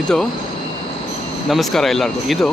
ಇದು ನಮಸ್ಕಾರ ಎಲ್ಲರಿಗೂ. ಇದು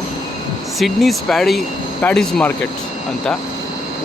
ಸಿಡ್ನೀಸ್ ಪ್ಯಾಡಿ ಪ್ಯಾಡೀಸ್ ಮಾರ್ಕೆಟ್ ಅಂತ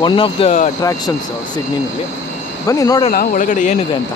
ಒನ್ ಆಫ್ ದ ಅಟ್ರಾಕ್ಷನ್ಸ್ ಸಿಡ್ನಿನಲ್ಲಿ ಬನ್ನಿ ನೋಡೋಣ ಒಳಗಡೆ ಏನಿದೆ ಅಂತ.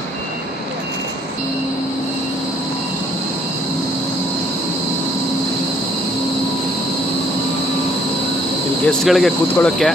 ಇಲ್ಲಿ ಗೆಸ್ಟ್ಗಳಿಗೆ ಕೂತ್ಕೊಳ್ಳೋಕ್ಕೆ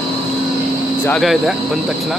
ಜಾಗ ಇದೆ, ಬಂದ ತಕ್ಷಣ.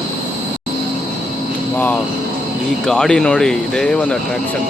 ಈ ಗಾಡಿ ನೋಡಿ ಇದೇ ಒಂದು ಅಟ್ರಾಕ್ಷನ್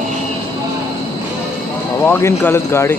ಅವಾಗಿನ ಕಾಲದ ಗಾಡಿ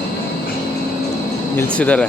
ನಿಲ್ಲಿಸಿದ್ದಾರೆ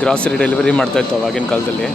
ಗ್ರಾಸರಿ ಡೆಲಿವರಿ ಮಾಡ್ತಾಯಿತ್ತು ಅವಾಗಿನ ಕಾಲದಲ್ಲಿ.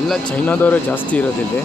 ಎಲ್ಲ ಚೈನಾದವರೇ ಜಾಸ್ತಿ ಇರೋದಿಲ್ಲಿ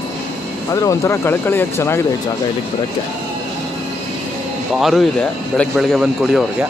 ಆದರೆ ಒಂಥರ ಕಳಕಳಿಯಾಗಿ ಚೆನ್ನಾಗಿದೆ ಈ ಜಾಗ ಇಲ್ಲಿಗೆ ಬರೋಕ್ಕೆ. ಬಾರು ಇದೆ, ಬೆಳಗ್ಗೆ ಬೆಳಗ್ಗೆ ಬಂದು ಕುಡಿಯೋರಿಗೆ.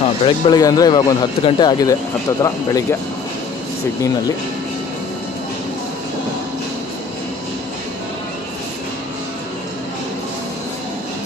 ಹಾಂ ಬೆಳಗ್ಗೆ ಬೆಳಗ್ಗೆ ಅಂದರೆ ಇವಾಗ ಒಂದು ಹತ್ತು ಗಂಟೆ ಆಗಿದೆ. ಹತ್ತತ್ರ ಬೆಳಿಗ್ಗೆ ಸಿಡ್ನಿನಲ್ಲಿ.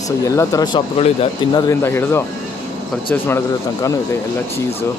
ಸೊ ಎಲ್ಲ ಥರ ಶಾಪ್ಗಳು ಇದೆ. ತಿನ್ನೋದ್ರಿಂದ ಹಿಡಿದು ಪರ್ಚೇಸ್ ಮಾಡೋದ್ರ ತನಕನೂ ಇದೆ. ಎಲ್ಲ ಚೀಸು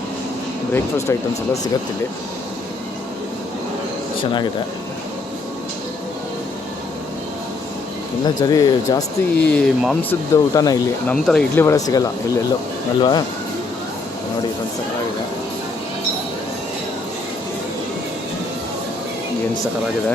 ಬ್ರೇಕ್ಫಾಸ್ಟ್ ಐಟಮ್ಸ್ ಎಲ್ಲ ಸಿಗತ್ತಿಲ್ಲಿ ಚೆನ್ನಾಗಿದೆ. ಎಲ್ಲ ಜರಿ ಜಾಸ್ತಿ ಮಾಂಸದ ಊಟನೇ ಇಲ್ಲಿ. ನಮ್ಮ ಥರ ಇಡ್ಲಿ ವಡೆ ಸಿಗಲ್ಲ ಎಲ್ಲೆಲ್ಲೋ ಅಲ್ವಾ? ನೋಡಿ ಇದೊಂದು ಸಕ್ಕರಾಗಿದೆ. ಏನು ಸಕ್ಕರಾಗಿದೆ?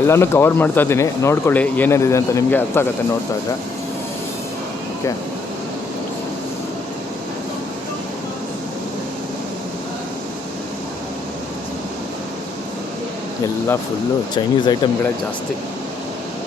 ಎಲ್ಲನೂ ಕವರ್ ಮಾಡ್ತಾ ಇದ್ದೀನಿ. ನೋಡ್ಕೊಳ್ಳಿ ಏನೇನಿದೆ ಅಂತ ನಿಮಗೆ ಅರ್ಥ ಆಗುತ್ತೆ ನೋಡ್ತಾ ಇದ್ದೆ ಓಕೆ ಎಲ್ಲ ಫುಲ್ಲು ಚೈನೀಸ್ ಐಟಮ್ಗಳೇ ಜಾಸ್ತಿ.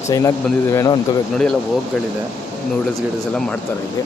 ಚೈನಾಗೆ ಬಂದಿದ್ದೀವೇನೋ ಅನ್ಕೋಬೇಕು. ನೋಡಿ, ಎಲ್ಲ ಹೋಗ್ಗಳಿದೆ. ನೂಡಲ್ಸ್ ಗಿಡಲ್ಸ್ ಎಲ್ಲ ಮಾಡ್ತಾರೆ ಇಲ್ಲಿ.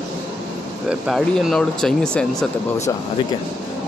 ಪ್ಯಾಡಿ ಅನ್ನೋಡು ಚೈನೀಸೇ ಅನಿಸುತ್ತೆ ಬಹುಶಃ. ಅದಕ್ಕೆ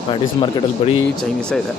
ಪ್ಯಾಡೀಸ್ ಮಾರ್ಕೆಟಲ್ಲಿ ಬರೀ ಚೈನೀಸೇ ಇದೆ.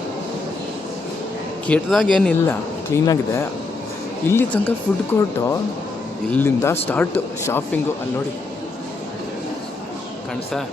ಏನಿಲ್ಲ. ಕ್ಲೀನಾಗಿದೆ ಇಲ್ಲಿ ತನಕ ಫುಡ್ ಕೋರ್ಟು ಇಲ್ಲಿಂದ ಸ್ಟಾರ್ಟು ಶಾಪಿಂಗು ಅಲ್ಲಿ ನೋಡಿ. ಕಾಣಿಸ್ತಾ?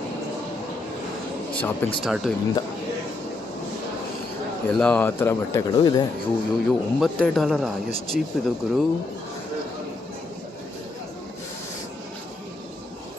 ಶಾಪಿಂಗ್ ಸ್ಟಾರ್ಟು ಇಲ್ಲಿಂದ. ಎಲ್ಲ ಥರ ಬಟ್ಟೆಗಳು ಇದೆ. ಯು ಯು ಯು, ಒಂಬತ್ತೇ ಡಾಲರಾ. ಎಷ್ಟು ಚೀಪ್ ಇದು ಗುರು?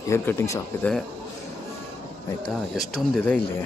ಹೇರ್ ಕಟಿಂಗ್ ಶಾಪ್ ಇದೆ. ಆಯಿತಾ? ಎಷ್ಟೊಂದಿದೆ ಇಲ್ಲಿ?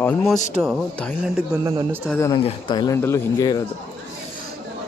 ಆಲ್ಮೋಸ್ಟ್ ಥೈಲ್ಯಾಂಡಿಗೆ ಬಂದಂಗೆ ಅನ್ನಿಸ್ತಾ ಇದೆ ನನಗೆ ಥೈಲ್ಯಾಂಡಲ್ಲೂ ಹಿಂಗೆ ಇರೋದು.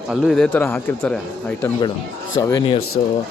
ಅಲ್ಲೂ ಇದೇ ಥರ ಹಾಕಿರ್ತಾರೆ ಐಟಮ್ಗಳು. ಸವೆನಿಯರ್ಸು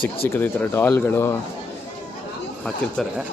ಚಿಕ್ಕ ಚಿಕ್ಕದು ಈ ಥರ ಡಾಲ್ಗಳು ಹಾಕಿರ್ತಾರೆ.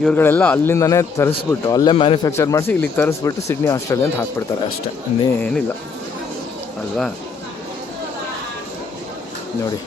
ಇವ್ರುಗಳೆಲ್ಲ ಅಲ್ಲಿಂದನೇ ತರಿಸ್ಬಿಟ್ಟು, ಅಲ್ಲೇ ಮ್ಯಾನುಫ್ಯಾಕ್ಚರ್ ಮಾಡಿಸಿ ಇಲ್ಲಿಗೆ ತರಿಸ್ಬಿಟ್ಟು ಸಿಡ್ನಿ ಆಸ್ಟ್ರೇಲಿಯಾ ಅಂತ ಹಾಕ್ಬಿಡ್ತಾರೆ ಅಷ್ಟೇ. ಇನ್ನೇನಿಲ್ಲ. ಅಲ್ವಾ? ನೋಡಿ.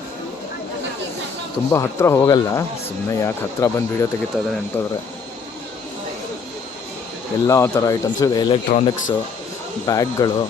ತುಂಬ ಹತ್ತಿರ ಹೋಗಲ್ಲ. ಸುಮ್ಮನೆ ಯಾಕೆ ಹತ್ತಿರ ಬಂದು ವೀಡಿಯೋ ತೆಗಿತಾ ಇದ್ದಾನೆ ಅಂತಂದರೆ. ಎಲ್ಲ ಥರ ಐಟಮ್ಸು ಇದೆ. ಎಲೆಕ್ಟ್ರಾನಿಕ್ಸು ಬ್ಯಾಗ್ಗಳು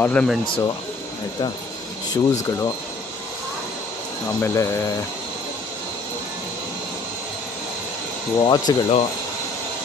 ಆರ್ನಮೆಂಟ್ಸು ಆಯಿತಾ? ಶೂಸ್ಗಳು ಆಮೇಲೆ ವಾಚ್ಗಳು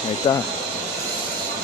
ಆಯಿತಾ?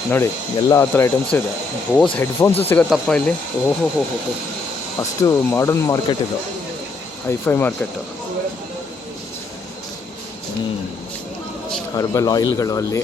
ನೋಡಿ, ಎಲ್ಲ ಆ ಥರ ಐಟಮ್ಸು ಇದೆ. ಬೋಸ್ ಹೆಡ್ಫೋನ್ಸು ಸಿಗತ್ತಪ್ಪ ಇಲ್ಲಿ? ಓಹೋ ಹೋ ಹೋ ಅಷ್ಟು ಮಾಡರ್ನ್ ಮಾರ್ಕೆಟ್ ಇದು. Hifi market. ಹ್ಞೂ ಹರ್ಬಲ್ ಆಯಿಲ್ಗಳು ಅಲ್ಲಿ.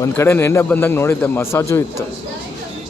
ಒಂದು ಕಡೆ ನಿನ್ನೆ ಬಂದಾಗ ನೋಡಿದ್ದೆ, ಮಸಾಜು ಇತ್ತು.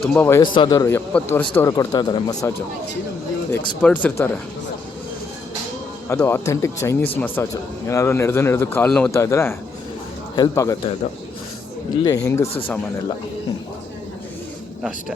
ತುಂಬ ವಯಸ್ಸಾದವರು, ಎಪ್ಪತ್ತು ವರ್ಷದವರು ಕೊಡ್ತಾ ಇದ್ದಾರೆ ಮಸಾಜು. ಎಕ್ಸ್ಪರ್ಟ್ಸ್ ಇರ್ತಾರೆ. ಅದು ಅಥೆಂಟಿಕ್ ಚೈನೀಸ್ ಮಸಾಜು. ಏನಾದರೂ ನಡೆದು ನಡೆದು ಕಾಲು ನೋವ್ತಾ ಇದ್ದರೆ ಹೆಲ್ಪ್ ಆಗುತ್ತೆ ಅದು. ಇಲ್ಲಿ ಹೆಂಗಸು ಸಾಮಾನೆಲ್ಲ. ಹ್ಞೂ ಅಷ್ಟೇ.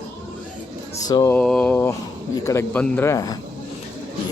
ಸೊ ಈ ಕಡೆಗೆ ಬಂದರೆ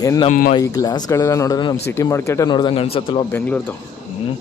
ಏನು ನಮ್ಮ ಈ ಗ್ಲಾಸ್ಗಳೆಲ್ಲ ನೋಡಿದ್ರೆ ನಮ್ಮ ಸಿಟಿ ಮಾರ್ಕೆಟೇ ನೋಡ್ದಂಗೆ ಅನ್ಸತ್ತಲ್ವ ಬೆಂಗಳೂರ್ದು? ಹ್ಞೂ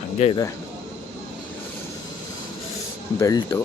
ಹಾಗೆ ಇದೆ. ಬೆಲ್ಟು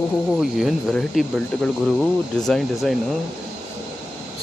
ಓಹೋ, ಏನು ವೆರೈಟಿ ಬೆಲ್ಟ್ಗಳು ಗುರು. ಡಿಸೈನ್ ಡಿಸೈನು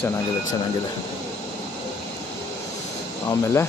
ಚೆನ್ನಾಗಿದೆ ಚೆನ್ನಾಗಿದೆ. ಆಮೇಲೆ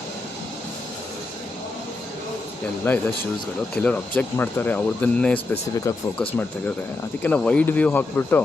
ಎಲ್ಲ ಇದೆ ಶೂಸ್ಗಳು ಕೆಲವರು ಅಬ್ಜೆಕ್ಟ್ ಮಾಡ್ತಾರೆ, ಅವ್ರದನ್ನೇ ಸ್ಪೆಸಿಫಿಕಾಗಿ ಫೋಕಸ್ ಮಾಡ್ತಿದ್ದಾರೆ. ಅದಕ್ಕೆ ನಾನು ವೈಡ್ ವ್ಯೂ ಹಾಕ್ಬಿಟ್ಟು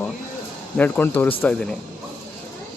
ನೆಡ್ಕೊಂಡು ತೋರಿಸ್ತಾ ಇದ್ದೀನಿ.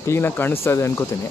ಕ್ಲೀನಾಗಿ ಕಾಣಿಸ್ತಾ ಇದೆ ಅನ್ಕೋತೀನಿ.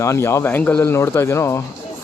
ನಾನು ಯಾವ ಆ್ಯಂಗಲಲ್ಲಿ ನೋಡ್ತಾ ಇದ್ದೀನೋ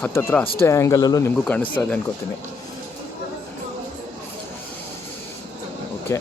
ಹತ್ತತ್ರ ಅಷ್ಟೇ ಆ್ಯಂಗಲಲ್ಲೂ ನಿಮಗೂ ಕಾಣಿಸ್ತಾ ಇದೆ ಅನ್ಕೋತೀನಿ. ಓಕೆ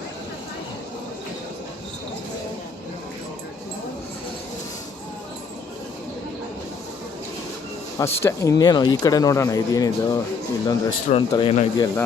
ಅಷ್ಟೇ, ಇನ್ನೇನು ಈ ಕಡೆ ನೋಡೋಣ, ಇದೇನಿದು? ಇಲ್ಲೊಂದು ರೆಸ್ಟೋರೆಂಟ್ ಥರ ಏನೋ ಇದೆಯಲ್ಲ?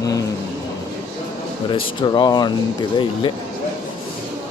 ಹ್ಞೂ ರೆಸ್ಟೋರಾಂಟ್ ಇದೆ ಇಲ್ಲಿ.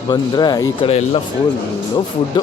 ಬಂದರೆ ಈ ಕಡೆ ಎಲ್ಲ ಫುಲ್ಲು ಫುಡ್ಡು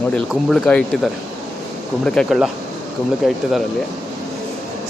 ನೋಡಿ, ಇಲ್ಲಿ ಕುಂಬಳಕಾಯಿ ಇಟ್ಟಿದ್ದಾರೆ. ಕುಂಬಳಕಾಯಿ ಕಳ್ಳ, ಕುಂಬಳಕಾಯಿ ಇಟ್ಟಿದ್ದಾರೆ ಅಲ್ಲಿ.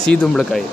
ಸಿಹಿ ದುಂಬಳಕಾಯಿ.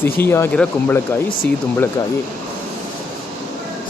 ಸಿಹಿಯಾಗಿರೋ ಕುಂಬಳಕಾಯಿ, ಸಿಹಿ ದುಂಬಳಕಾಯಿ.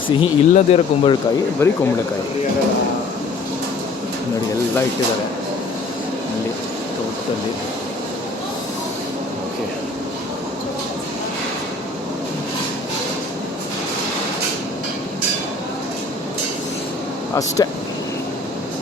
ಸಿಹಿ ಇಲ್ಲದಿರೋ ಕುಂಬಳಕಾಯಿ, ಬರೀ ಕುಂಬಳಕಾಯಿ. ನೋಡಿ, ಎಲ್ಲ ಇಟ್ಟಿದ್ದಾರೆ. ಅಲ್ಲಿ, ತೋಟದಲ್ಲಿ. ಓಕೆ. ಅಷ್ಟೇ.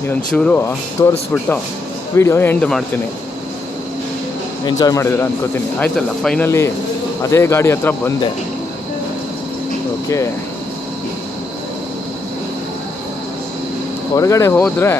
ಇನ್ನೊಂಚೂರು ತೋರಿಸ್ಬಿಟ್ಟು ವಿಡಿಯೋ ಎಂಡ್ ಮಾಡ್ತೀನಿ. ಎಂಜಾಯ್ ಮಾಡಿದ್ರೆ ಅನ್ಕೋತೀನಿ. ಆಯ್ತಲ್ಲ ಫೈನಲಿ ಅದೇ ಗಾಡಿ ಹತ್ರ ಬಂದೆ. ಓಕೆ ಹೊರಗಡೆ ಹೋದರೆ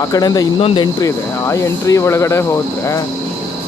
ಆ ಕಡೆಯಿಂದ ಇನ್ನೊಂದು ಎಂಟ್ರಿ ಇದೆ. ಆ ಎಂಟ್ರಿ ಒಳಗಡೆ ಹೋದರೆ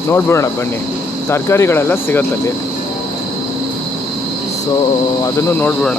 ನೋಡ್ಬಿಡೋಣ ಬನ್ನಿ. ತರಕಾರಿಗಳೆಲ್ಲ ಸಿಗತ್ತಲ್ಲಿ. ಸೊ ಅದನ್ನು ನೋಡ್ಬಿಡೋಣ.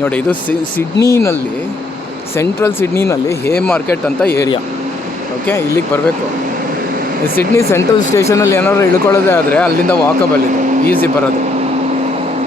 ನೋಡಿ, ಇದು ಸಿಡ್ನಿನಲ್ಲಿ, ಸೆಂಟ್ರಲ್ ಸಿಡ್ನಿನಲ್ಲಿ ಹೇ ಮಾರ್ಕೆಟ್ ಅಂತ ಏರಿಯಾ. ಓಕೆ, ಇಲ್ಲಿಗೆ ಬರಬೇಕು. ಸಿಡ್ನಿ ಸೆಂಟ್ರಲ್ ಸ್ಟೇಷನಲ್ಲಿ ಏನಾದ್ರು ಇಳ್ಕೊಳ್ಳೋದೇ ಆದರೆ ಅಲ್ಲಿಂದ ವಾಕಬಲ್ ಇದೆ, ಈಸಿ ಬರೋದು.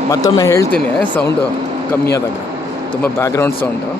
ಮತ್ತೊಮ್ಮೆ ಹೇಳ್ತೀನಿ, ಸೌಂಡು ಕಮ್ಮಿ ಆದಾಗ. ತುಂಬ ಬ್ಯಾಕ್ಗ್ರೌಂಡ್ ಸೌಂಡು.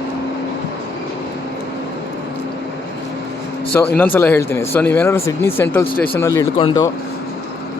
ಸೊ ಇನ್ನೊಂದು ಸಲ ಹೇಳ್ತೀನಿ. ಸೊ, ನೀವೇನಾದ್ರು ಸಿಡ್ನಿ ಸೆಂಟ್ರಲ್ ಸ್ಟೇಷನಲ್ಲಿ ಇಳ್ಕೊಂಡು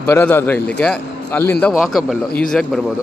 ಬರೋದಾದರೆ ಇಲ್ಲಿಗೆ, ಅಲ್ಲಿಂದ ವಾಕಬಲ್ಲು, ಈಸಿಯಾಗಿ ಬರ್ಬೋದು.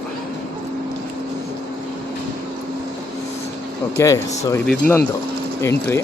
ಓಕೆ ಸೊ ಇದು ಇನ್ನೊಂದು ಎಂಟ್ರಿ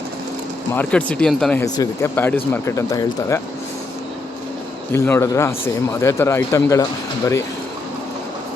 ಮಾರ್ಕೆಟ್ ಸಿಟಿ ಅಂತಲೇ ಹೆಸರು ಇದಕ್ಕೆ ಪ್ಯಾಡಿಸ್ ಮಾರ್ಕೆಟ್ ಅಂತ ಹೇಳ್ತಾರೆ. ಇಲ್ಲಿ ನೋಡಿದ್ರೆ ಸೇಮ್ ಅದೇ ಥರ ಐಟಮ್ಗಳು ಬರೀ.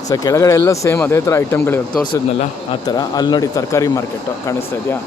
ಸೊ ಕೆಳಗಡೆ ಎಲ್ಲ ಸೇಮ್ ಅದೇ ಥರ ಐಟಮ್ಗಳು ಇವಾಗ ತೋರಿಸಿದ್ನಲ್ಲ, ಆ ಥರ. ಅಲ್ಲಿ ನೋಡಿ ತರಕಾರಿ ಮಾರ್ಕೆಟು ಕಾಣಿಸ್ತಾ ಇದೆಯಾ?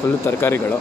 ಫುಲ್ ತರಕಾರಿಗಳು.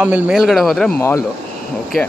ಆಮೇಲೆ ಮೇಲ್ಗಡೆ ಹೋದರೆ ಮಾಲು ಓಕೆ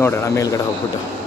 ನೋಡೋಣ, ಮೇಲ್ಗಡೆ ಹೋಗ್ಬಿಟ್ಟು.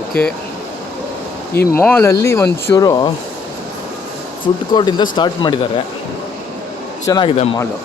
ಓಕೆ. ಈ ಮಾಲಲ್ಲಿ ಒಂಚೂರು ಫುಡ್ ಕೋರ್ಟಿಂದ ಸ್ಟಾರ್ಟ್ ಮಾಡಿದ್ದಾರೆ. ಚೆನ್ನಾಗಿದೆ ಮಾಲು.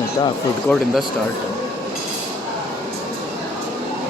ಆಯಿತಾ? ಫುಡ್ ಕೋರ್ಟಿಂದ ಸ್ಟಾರ್ಟ್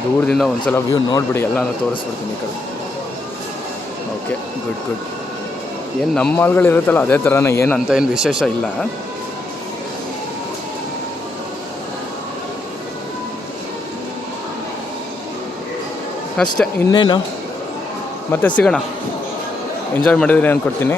ದೂರದಿಂದ ಒಂದ್ಸಲ ವ್ಯೂ ನೋಡಿಬಿಡಿ, ಎಲ್ಲನೂ ತೋರಿಸ್ಬಿಡ್ತೀನಿ ಈ ಕಡೆ. ಓಕೆ ಗುಡ್ ಗುಡ್ ಏನು ನಮ್ಮ ಮಾಲ್ಗಳಿರುತ್ತಲ್ಲ ಅದೇ ಥರನೇ ಏನು ಅಂತ ಏನು ವಿಶೇಷ ಇಲ್ಲ. ಅಷ್ಟೇ ಇನ್ನೇನು? ಮತ್ತೆ ಸಿಗೋಣ. ಎಂಜಾಯ್ ಮಾಡಿದ್ರೆ ಅನ್ಕೊಡ್ತೀನಿ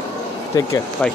ಟೇಕ್ ಕೇರ್ ಬಾಯ್